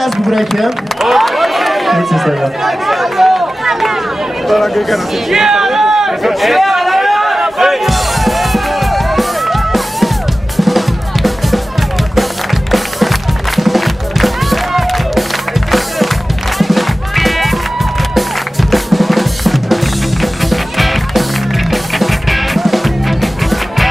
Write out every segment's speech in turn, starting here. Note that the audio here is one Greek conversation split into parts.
Teraz Bubrajkiem. Nic nie stawiam.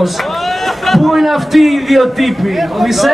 Πολάνος. Πού είναι αυτοί οι δύο τύποι, Οδυσσέα.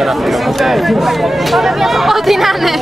Ένα τέτοιο. Ό,τι να είναι.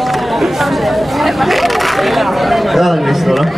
Κάνε τώρα.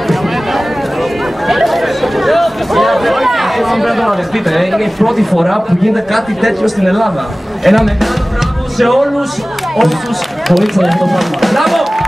Αν πρέπει να δεχτείτε, ε, είναι η πρώτη φορά που γίνεται κάτι τέτοιο στην Ελλάδα. Ένα μεγάλο μπράβο σε όλους όσους βοήθησαν αυτό το πράγμα. Μπράβο!